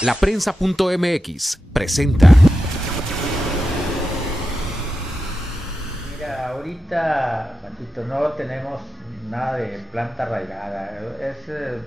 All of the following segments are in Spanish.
Laprensa.mx presenta. Mira, ahorita, no tenemos nada de planta arraigada. Es eh,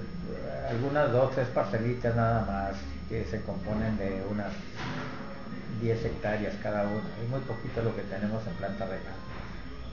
algunas dos, tres parcelitas nada más que se componen de unas 10 hectáreas cada una. Es muy poquito lo que tenemos en planta arraigada.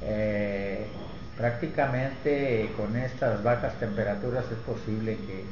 Eh, prácticamente con estas bajas temperaturas es posible que,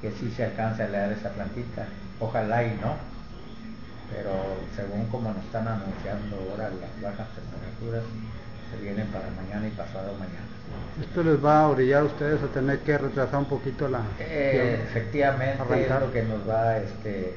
que sí se alcance a leer esa plantita. Ojalá y no. Pero según como nos están anunciando ahora las bajas temperaturas, se vienen para mañana y pasado mañana. ¿Esto les va a orillar a ustedes a tener que retrasar un poquito la... Eh, efectivamente Arrancar. es lo que nos va este,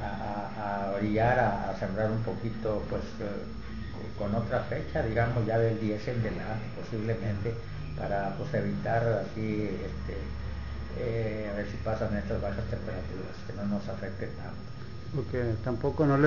a, a- orillar a, a sembrar un poquito pues eh, con otra fecha, digamos ya del 10 en delante posiblemente, para pues evitar así este, ver si pasan estas bajas temperaturas, que no nos afecten tanto. Porque tampoco no les